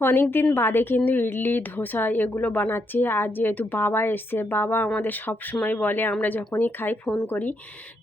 অনেক দিন বাদে কিন্তু ইডলি, ধোসা এগুলো বানাচ্ছি। আর যেহেতু বাবা এসছে, বাবা আমাদের সব সময় বলে, আমরা যখনই খাই ফোন করি।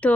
তো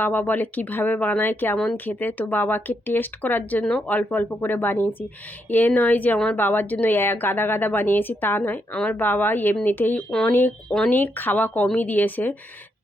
বাবা বলে, কীভাবে বানায়, কেমন খেতে? তো বাবাকে টেস্ট করার জন্য অল্প অল্প করে বানিয়েছি। এ নয় যে আমার বাবার জন্য গাদা গাদা বানিয়েছি, তা নয়। আমার বাবা এমনিতেই অনেক অনেক খাওয়া কমই দিয়েছে।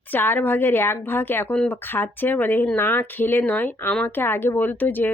চার ভাগের এক ভাগ এখন খাচ্ছে মানে না খেলে নয়। আমাকে আগে বলতো যে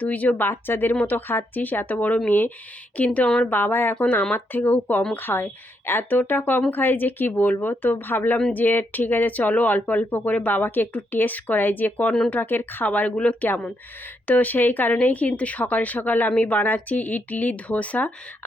তুই যে বাচ্চাদের মতো খাচ্ছিস, এত বড় মেয়ে, কিন্তু আমার বাবা এখন আমার থেকেও কম খায়। এতটা কম খায় যে কি বলব? তো ভাবলাম যে, ঠিক আছে, চলো অল্প অল্প করে বাবাকে একটু টেস্ট করাই যে কর্ণাটকের খাবারগুলো কেমন। তো সেই কারণেই কিন্তু সকাল সকাল আমি বানাচ্ছি ইডলি, ধোসা,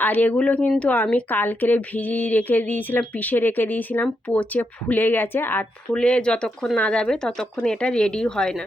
আর এগুলো কিন্তু আমি কালকেরে ভিজিয়ে রেখে দিয়েছিলাম, পিষে রেখে দিয়েছিলাম, পচে ফুলে গেছে, আর ফুলে যতক্ষণ না যাবে ততক্ষণ এটা রেডি হয় না।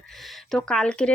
তো কালকের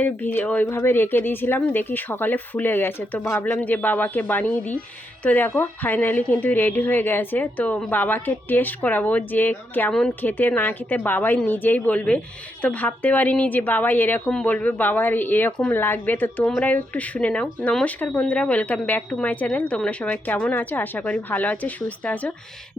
ওইভাবে রেখে দিয়েছিলাম, দেখি সকালে ফুলে গেছে। তো ভাবলাম যে বাবাকে বানিয়ে দিই। তো দেখো ফাইনালি কিন্তু রেডি হয়ে গেছে। তো বাবাকে টেস্ট করাবো যে কেমন খেতে না খেতে বাবাই নিজেই বলবে। তো ভাবতে পারিনি যে বাবা এরকম বলবে, বাবার এরকম লাগবে। তো তোমরাও একটু শুনে নাও। নমস্কার বন্ধুরা welcome back to my channel তোমরা সবাই কেমন আছো? আশা করি ভালো আছো, সুস্থ আছো।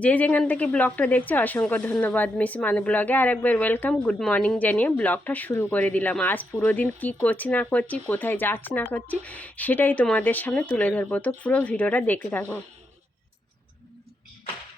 যে যেখান থেকে ব্লগটা দেখছ, অসংখ্য ধন্যবাদ। মিস মানে ব্লগে আর একবার ওয়েলকাম গুড মর্নিং জানিয়ে ব্লগটা শুরু করে দিলাম। আজ পুরো দিন কী করছি না করছি কোথায় যাচ্ছি না করছি সেটাই তোমাদের সামনে তুলে ধরবো। তো পুরো ভিডিওটা দেখতে থাকো।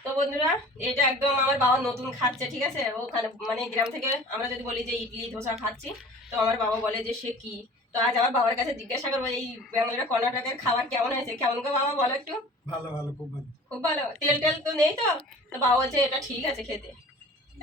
তো বন্ধুরা এটা একদম আমার বাবা নতুন খাচ্ছে ঠিক আছে? ওখানে মানে গ্রাম থেকে আমরা যদি বলি যে ইডলি ধোসা খাচ্ছি তো আমার বাবা বলে যে সে কি? তো আজ আমার বাবার কাছে জিজ্ঞাসা করব এই বেঙ্গলের কর্ণাটকের খাবার কেমন হয়েছে? কেমন গো বাবা বলো একটু? ভালো ভালো খুব ভালো। খুব ভালো। তেল টেল তো নেই তো? তো বাবা বলছে এটা ঠিক আছে খেতে।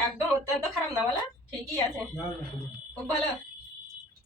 একদম অত্যন্ত খারাপ না বলা? ঠিকই আছে। খুব ভালো।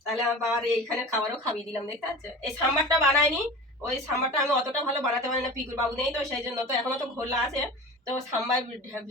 তাহলে আমার বাবার এইখানে খাবারও খাইয়ে দিলাম দেখতে পাচ্ছ? এই সাম্বারটা বানায়নি ওই সাম্বারটা আমি অতটা ভালো বানাতে পারি না পিকুর বাবু নেই তো সেই জন্য তো এখনও তো ঘোলা আছে। তো সাম্বার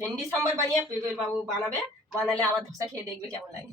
ভেন্ডি সাম্বার বানিয়ে পিকুর বাবু বানাবে। বানালে আবার ধোসা খেয়ে দেখবে কেমন লাগে।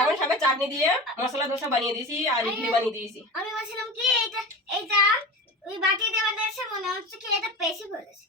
এখন সবাই চাটনি দিয়ে মশলা ধোসা বানিয়ে দিয়েছি আর ইডলি বানিয়ে দিয়েছি। আমি বলছিলাম কি? এইটা এইটা ওই বাটি দেওয়া দিয়েছে মনে হচ্ছে কি এটা বেশি বলেছে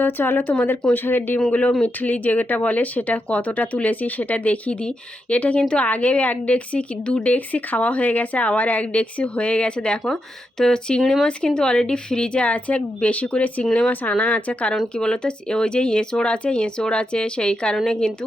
তো চলো তোমাদের পুঁইশাকের ডিমগুলো মিঠলি যেটা বলে সেটা কতটা তুলেছি সেটা দেখিয়ে দিই। এটা কিন্তু আগেও এক ডেক্সি, দু ডেক্সি খাওয়া হয়ে গেছে, আবার এক ডেক্সি হয়ে গেছে, দেখো। তো চিংড়ি মাছ কিন্তু অলরেডি ফ্রিজে আছে, বেশি করে চিংড়ি মাছ আনা আছে, কারণ কি বলো তো ওই যে এঁচোড় আছে এঁচোড় আছে, সেই কারণে কিন্তু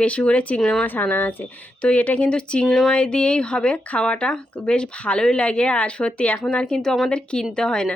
বেশি করে চিংড়ি মাছ আনা আছে। তো এটা কিন্তু চিংড়ি মাছ দিয়েই হবে খাওয়াটা, বেশ ভালোই লাগে, আর সত্যি এখন আর কিন্তু আমাদের কিনতে হয় না।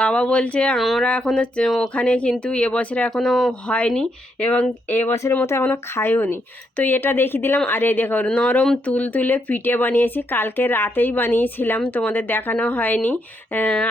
বাবা বলছে, আমরা এখনও ওখানে কিন্তু এবছরে এখনও হয়নি এবং এবছরের মতো এখনও খাইও নি তো এটা দেখিয়ে দিলাম। আর এই দেখো, নরম তুল তুলে পিঠে বানিয়েছি। কালকে রাতেই বানিয়েছিলাম, তোমাদের দেখানো হয়নি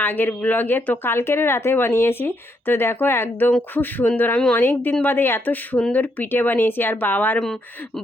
আগের ব্লগে তো কালকের রাতে বানিয়েছি। তো দেখো, একদম খুব সুন্দর। আমি অনেক দিন বাদে এত সুন্দর পিঠে বানিয়েছি। আর বাবার,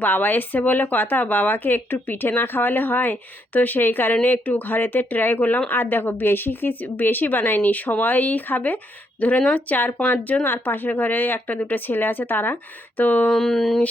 বাবা এসছে বলে কথা, বাবাকে একটু পিঠে না খাওয়ালে হয়। তো সেই কারণে একটু ঘরেতে ট্রাই করলাম। আর দেখো, বেশি কিছু, বেশি বানাইনি সবাই খাবে। ধরে নাও চার পাঁচজন আর পাশের ঘরে একটা দুটো ছেলে আছে তারা। তো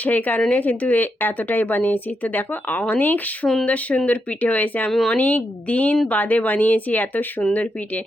সেই কারণে কিন্তু এতটাই বানিয়েছি। তো দেখো, অনেক সুন্দর সুন্দর পিঠে হয়েছে। আমি অনেক দিন বাদে বানিয়েছি এত সুন্দর পিঠে।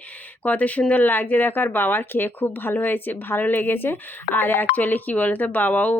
কত সুন্দর লাগছে দেখো, আর বাবার খেয়ে খুব ভালো হয়েছে, ভালো লেগেছে। আর অ্যাকচুয়ালি কী বলতো, বাবাও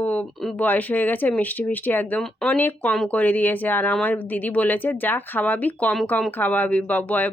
বয়স হয়ে গেছে, মিষ্টি মিষ্টি একদম অনেক কম করে দিয়েছে। আর আমার দিদি বলেছে, যা খাওয়াবি, কম কম খাওয়াবি।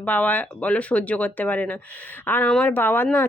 বাবা বলো সহ্য করতে পারে না। আর আমার বাবার না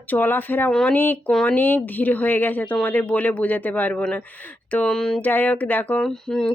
চলাফেরা অনেক অনেক ধীর হয়ে গেছে তোমাদের বলে বোঝাতে পারব না। তো যাই হোক, দেখো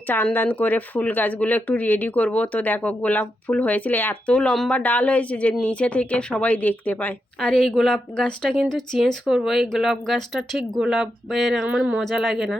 চান দান করে ফুল গাছগুলো একটু রেডি করব। তো দেখো, গোলাপ ফুল হয়েছিল। এত লম্বা ডাল হয়েছে যে নিচে থেকে সবাই দেখতে পায়। আর এই গোলাপ গাছটা কিন্তু চেঞ্জ করব। এই গোলাপ গাছটা ঠিক গোলাপের আমার মজা লাগে না।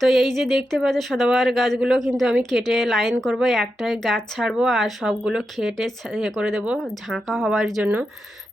তো এই যে দেখতে পাচ্ছ সদাবার গাছগুলো কিন্তু আমি কেটে লাইন করব। একটাই গাছ ছাড়বো আর সবগুলো খেটে ইয়ে করে দেবো ঝাঁকা হওয়ার জন্য।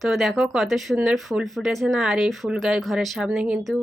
তো দেখো, কত সুন্দর ফুল ফুটেছে না? আর এই ফুল গাছ ঘরের সামনে কিন্তু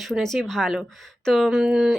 শুনেছি ভালো। তো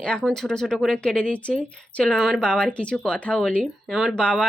এখন ছোট ছোট করে কেটে দিচ্ছি। চলো আমার বাবার কিছু কথা বলি। আমার বাবা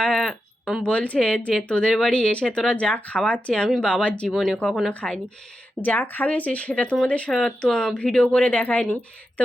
বলছে যে, তোদের বাড়ি এসে তোরা যা খাওয়াচ্ছে, আমি বাবার জীবনে কখনো খাইনি। যা খাইয়েছি সেটা তোমাদের ভিডিও করে দেখায়নি। তো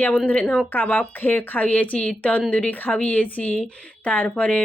যেমন ধরে নাও কাবাব খেয়ে খাইয়েছি, তন্দুরি খাইয়েছি, তারপরে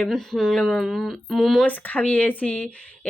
মোমোস খাইয়েছি,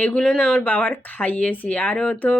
এগুলো না আমার বাবার খাইয়েছি। আরও তো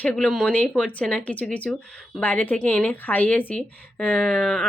সেগুলো মনেই পড়ছে না। কিছু কিছু বাইরে থেকে এনে খাইয়েছি।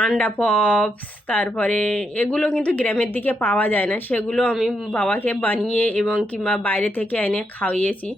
আন্ডা পপস, তারপরে এগুলো কিন্তু গ্রামের দিকে পাওয়া যায় না। সেগুলো আমি বাবা বাবাকে বানিয়ে এবং কিংবা বাইরে থেকে এনে খাওয়িয়েছি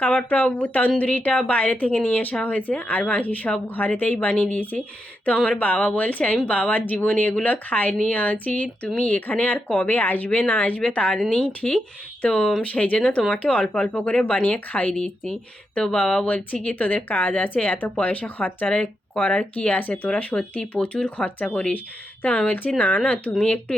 কাবাবটা, তন্দুরিটা বাইরে থেকে নিয়ে আসা হয়েছে আর বাকি সব ঘরেতেই বানিয়ে দিয়েছি। তো আমার বাবা বলছে, আমি বাবার জীবনে এগুলো খাইনি, আছি। তুমি এখানে আর কবে আসবে, না আসবে তার নেই ঠিক। তো সেই জন্য তোমাকে অল্প অল্প করে বানিয়ে খাইয়ে দিয়েছি। তো বাবা বলছি কি, তোদের কাজ আছে, এত পয়সা খরচার করার কি আছে? তোরা সত্যি প্রচুর খরচা করিস। তো আমি বলছি, না না, তুমি একটু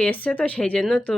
এসছো তো সেই জন্য তো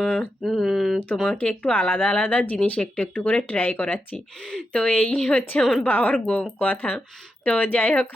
তোমাকে একটু আলাদা আলাদা জিনিস একটু একটু করে ট্রাই করাচ্ছি। তো এই হচ্ছে আমার বাবার কথা। তো যাই হোক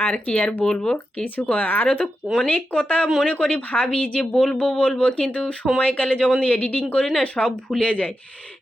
আর কি আর বলব? কিছু আরও তো অনেক কথা মনে করি ভাবি যে বলব বলব কিন্তু সময়কালে যখন এডিটিং করি না সব ভুলে যাই।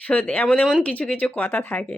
সত্যি এমন এমন কিছু কিছু কথা থাকে।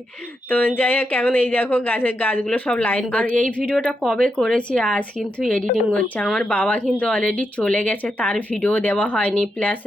তো যাই হোক এখন এই দেখো গাছের গাছগুলো সব লাইন আর এই ভিডিওটা কবে করেছি? আজ কিন্তু এডিটিং করছে আমার বাবা কিন্তু অলরেডি চলে গেছে তার ভিডিও দেওয়া হয়নি। প্লাস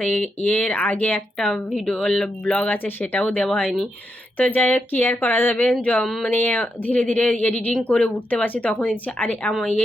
এর আগে একটা ভিডিও ব্লগ আছে সেটাও দেওয়া হয়নি। তো যাই হোক কী আর করা যাবে? মানে ধীরে ধীরে এডিটিং করে উঠতে পারছি, তখন দিচ্ছি আরে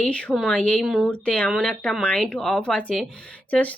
এই সময়, এই মুহূর্তে এমন একটা মাইন্ড অফ আছে।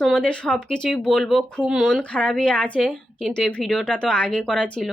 তোমাদের সব কিছুই বলব, খুব মন খারাপই আছে, কিন্তু এই ভিডিওটা তো আগে করা ছিল।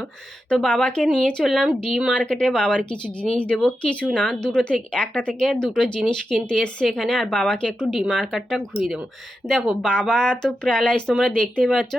তো বাবাকে নিয়ে চললাম ডি মার্কেটে বাবার কিছু জিনিস দেবো, কিছু না, দুটো থেকে, একটা থেকে দুটো জিনিস কিনতে এসছে এখানে, আর বাবাকে একটু ডি মার্কেটটা ঘুরিয়ে দেবো। দেখো, বাবা তো প্যারালাইজ তোমরা দেখতেই পাচ্ছ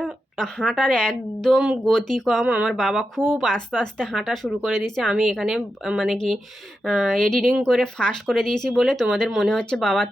হাঁটার একদম গতি কম। আমার বাবা খুব আস্তে আস্তে হাঁটা শুরু করে দিয়েছে। আমি এখানে মানে কি এডিটিং করে ফাস্ট করে দিয়েছি বলে তোমাদের মনে হচ্ছে বাবা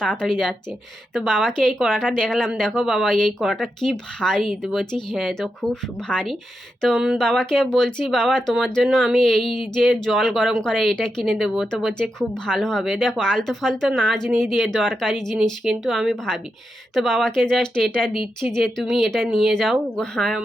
তাড়াতাড়ি যাচ্ছে। তো বাবাকে এই কড়াটা দেখালাম। দেখো বাবা, এই কড়াটা কি ভারী। বলছি হ্যাঁ তো খুব ভারী। তো বাবাকে বলছি, বাবা, তোমার জন্য আমি এই যে জল গরম করে এটা কিনে দেবো। তো বলছে, খুব ভালো হবে। দেখো, আলতো ফালতো না জিনিস দিয়ে দরকারি জিনিস কিন্তু আমি ভাবি। তো বাবাকে জাস্ট এটা দিচ্ছি যে, তুমি এটা নিয়ে যাও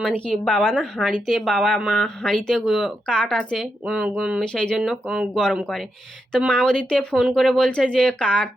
মানে কি বাবা না হাঁড়িতে, বাবা মা হাঁড়িতে কাঠ আছে সেই জন্য গরম করে। তো মা ওদিকে ফোন করে বলছে যে, কাঠ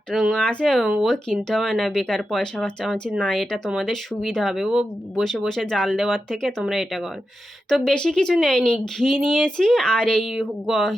আছে, ও কিনতে হবে না, বেকার পয়সা খরচা হচ্ছে, না, এটা তোমাদের সুবিধা হবে। ও বসে বসে জাল দেওয়ার থেকে তোমরা এটা করো। তো বেশি কিছু নেয়নি, ঘি নিয়েছি আর এই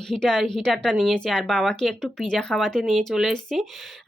হিটার, হিটারটা নিয়েছি। আর বাবাকে একটু পিজা খাওয়াতে নিয়ে চলে এসেছি।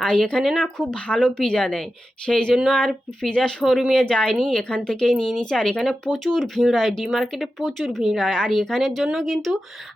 আর এখানে না খুব ভালো পিজা দেয়। সেই জন্য আর পিজা শোরুমে যায়নি, এখান থেকেই নিয়ে নিয়েছি আর এখানে প্রচুর ভিড় হয় ডি মার্কেটে প্রচুর ভিড় হয়। আর এখানের জন্য কিন্তু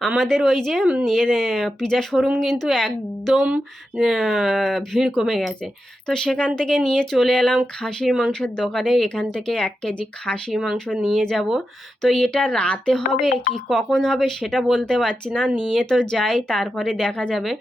আমাদের ওই যে পিজা শোরুম কিন্তু একদম ভিড় কমে গেছে। তো সেখান থেকে নিয়ে চলে এলাম খাসির মাংসের দোকানে। এখান থেকে এক কেজি খাসির মাংস নিয়ে যাব। তো এটা রাতে হবে কি কখন হবে সেটা বলতে পারছি না। নিয়ে তো যাই, তারপরে দেখা যাবে।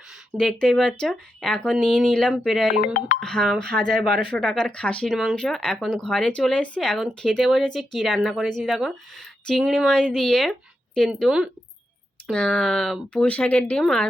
দেখতেই পাচ্ছ, এখন নিয়ে নিলাম প্রায় হাজার বারোশো টাকার খাসির মাংস। এখন ঘরে চলে এসেছি, এখন খেতে বসেছি। কী রান্না করেছি দেখো? চিংড়ি মাছ দিয়ে কিন্তু পুঁই শাকের ডিম আর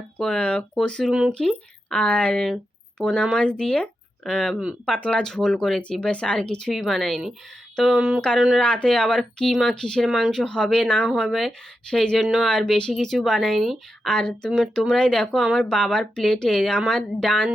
কসুরমুখী আর পোনা মাছ দিয়ে পাতলা ঝোল করেছি ব্যাস আর কিছুই বানাইনি। তো কারণ রাতে আবার কী মা কিসের মাংস হবে না হবে সেই জন্য আর বেশি কিছু বানাইনি। আর তুমি তোমরাই দেখো আমার বাবার প্লেটে আমার ডান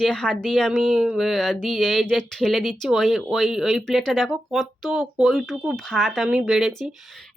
যে হাত দিয়ে আমি আহ, দি এই যে ঠেলে দিচ্ছি ওই ওই ওই প্লেটটা দেখো কত কইটুকু ভাত আমি বেড়েছি।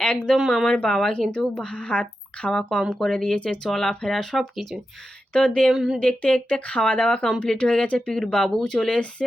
একদম আমার বাবা কিন্তু ভাত খাওয়া কম করে দিয়েছে, চলাফেরা সব কিছু তো দেখতে দেখতে খাওয়া দাওয়া কমপ্লিট হয়ে গেছে পিকুর বাবুও চলে এসছে।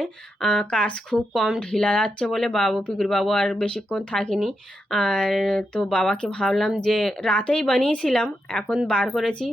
কাজ খুব কম, ঢিলা যাচ্ছে বলে বাবু পিকুর বাবু আর বেশিক্ষণ থাকিনি। আর তো বাবাকে ভাবলাম যে, রাতেই বানিয়েছিলাম, এখন বার করেছি।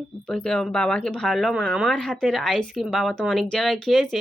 বাবাকে ভাবলাম, আমার হাতের আইসক্রিম বাবা তো অনেক জায়গায় খেয়েছে,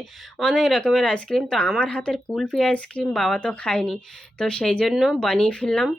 অনেক রকমের আইসক্রিম তো আমার হাতের কুলফি আইসক্রিম বাবা তো খায়নি। তো সেই জন্য বানিয়ে ফেললাম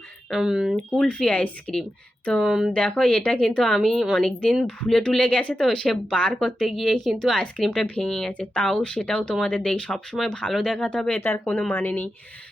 কুলফি আইসক্রিম তো দেখো এটা কিন্তু আমি অনেক দিন ভুলে টুলে গেছে তো সে বার করতে গিয়ে কিন্তু আইসক্রিমটা ভেঙে গেছে। তাও সেটাও তোমাদের দেখ সবসময় ভালো দেখাতে হবে তার কোনো মানে নেই।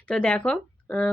তো দেখো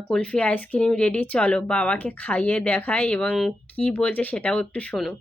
কুলফি আইসক্রিম রেডি চলো বাবাকে খাইয়ে দেখায় এবং কি বলছে সেটাও একটু শোনো।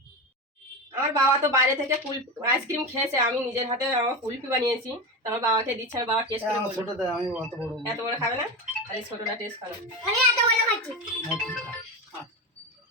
আমার বাবা তো বাইরে থেকে কুল আইসক্রিম খেয়েছে আমি নিজের হাতে আমার কুলফি বানিয়েছি তো আমার বাবাকে দিচ্ছে আমার বাবা টেস্ট করে বলবে। ছোট আমি অত বড় না। এত বড় খাবে না? তাহলে ছোটটা টেস্ট করো। আমি এত বড় খাচ্ছি।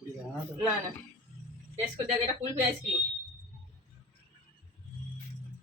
না না না টেস্ট করে দেখ এটা কুলফি আইসক্রিম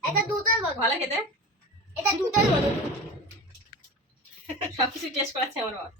এটা দুধের বড় ভালো খেতে এটা দুধের বড় সব কিছু টেস্ট করাচ্ছে আমার বাবা।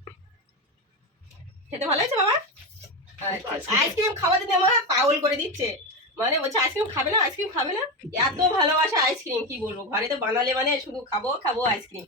খেতে ভালো হয়েছে বাবা? আইসক্রিম খাওয়া দিতে আমার পাগল করে দিচ্ছে। মানে বলছে আইসক্রিম খাবে না আইসক্রিম খাবে না? এত ভালোবাসা আইসক্রিম কি বলব? ঘরে তো বানালে মানে শুধু খাব খাব আইসক্রিম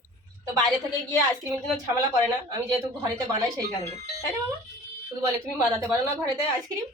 তো বাইরে থেকে গিয়ে আইসক্রিমের জন্য ঝামেলা করে না। আমি যেহেতু ঘরেতে বানাই সেই কারণে। তাই না বাবা? শুধু বলে, তুমি বানাতে পারো না ঘরেতে আইসক্রিম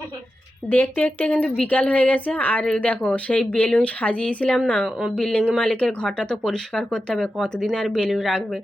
দেখতে দেখতে কিন্তু বিকাল হয়ে গেছে, আর দেখো সেই বেলুন সাজিয়েছিলাম না বিল্ডিং মালিকের ঘরটা তো পরিষ্কার করতে হবে, কতদিন আর বেলুন রাখবে?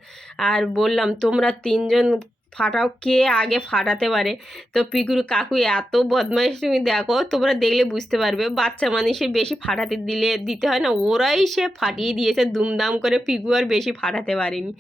আর বললাম, তোমরা তিনজন ফাটাও কে আগে ফাটাতে পারে? তো পিকুর কাকু এত বদমাইশ তুমি দেখো তোমরা দেখলে বুঝতে পারবে। বাচ্চা মানুষের বেশি ফাটাতে দিলে দিতে হয় না ওরাই সে ফাটিয়ে দিয়েছে দুমদাম করে পিকু আর বেশি ফাটাতে পারেনি।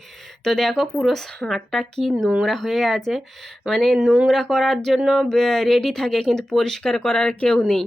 তো দেখো পুরো সাঁটটা কি নোংরা হয়ে আছে। মানে নোংরা করার জন্য রেডি থাকে কিন্তু পরিষ্কার করার কেউ নেই।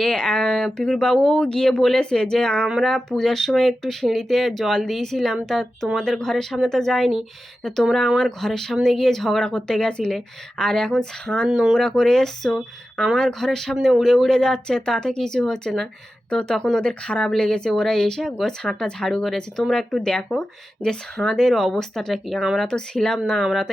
এ আহ, পিকুর বাবুও গিয়ে বলেছে যে আমরা পূজার সময় একটু সিঁড়িতে জল দিয়েছিলাম তা তোমাদের ঘরের সামনে তো যায়নি। তা তোমরা আমার ঘরের সামনে গিয়ে ঝগড়া করতে গেছিলে। আর এখন ছান নোংরা করে এসছো, আমার ঘরের সামনে উড়ে উড়ে যাচ্ছে, তাতে কিছু হচ্ছে না। তো তখন ওদের খারাপ লেগেছে, ওরা এসে ছাদটা ঝাড়ু করেছে। তোমরা একটু দেখো যে ছাদের অবস্থাটা কি। আমরা তো ছিলাম না, আমরা তো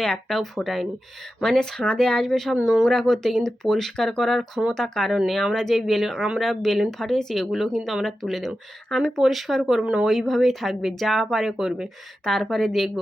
একটাও ফোটাইনি। মানে ছাদে আসবে সব নোংরা করতে, কিন্তু পরিষ্কার করার ক্ষমতা কারণ নেই। আমরা যেই বেলুন আমরা বেলুন ফাটিয়েছি, এগুলো কিন্তু আমরা তুলে দেবো। আমি পরিষ্কার করব না, ওইভাবেই থাকবে, যা পারে করবে। তারপরে দেখব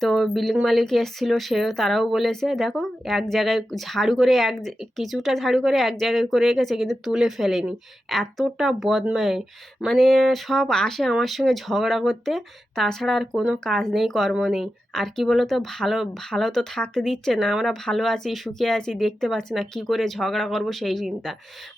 তো বিল্ডিং মালিক এসেছিল, সেও তারাও বলেছে, দেখো, এক জায়গায় ঝাড়ু করে এক কিছুটা ঝাড়ু করে এক জায়গায় করে রেখেছে, কিন্তু তুলে ফেলেনি। এতটা বদমায় মানে সব আসে আমার সঙ্গে ঝগড়া করতে, তাছাড়া আর কোনো কাজ নেই, কর্ম নেই। আর কি বলো তো ভালো ভালো তো থাকতে দিচ্ছে না। আমরা ভালো আছি, সুখে আছি, দেখতে পাচ্ছি না কি করে ঝগড়া করব সেই চিন্তা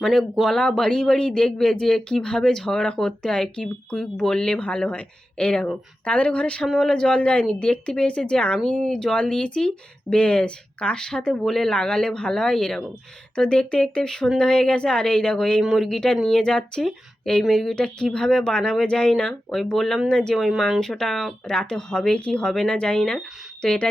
মানে গলা বাড়িয়ে বাড়ি দেখবে যে কীভাবে ঝগড়া করতে হয়, কি, কী বললে ভালো হয়, এরকম। তাদের ঘরের সামনে বলে জল যায়নি। দেখতে পেয়েছে যে আমি জল দিয়েছি, বেশ। কার সাথে বলে লাগালে ভালো হয়, এরকম। তো দেখতে দেখতে সন্ধ্যা হয়ে গেছে, আর এই দেখো, এই মুরগিটা নিয়ে যাচ্ছি। এই মুরগিটা কীভাবে বানাবে জানি না। ওই বললাম না যে ওই মাংসটা রাতে হবে কি হবে না জানি না। তো এটা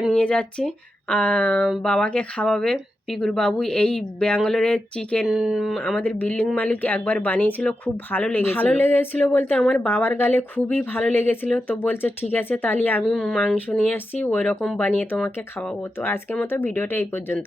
নিয়ে যাচ্ছি। বাবাকে খাওয়াবে। পিকুর বাবু এই ব্যাঙ্গালোরের চিকেন আমাদের বিল্ডিং মালিক একবার বানিয়েছিল, খুব ভালো লেগে ভালো লেগেছিল বলতে আমার বাবার গালে খুবই ভালো লেগেছিল। তো বলছে, ঠিক আছে, তাহলে আমি মাংস নিয়ে আসছি, ওই রকম বানিয়ে তোমাকে খাওয়াবো। তো আজকের মতো ভিডিওটা এই পর্যন্ত।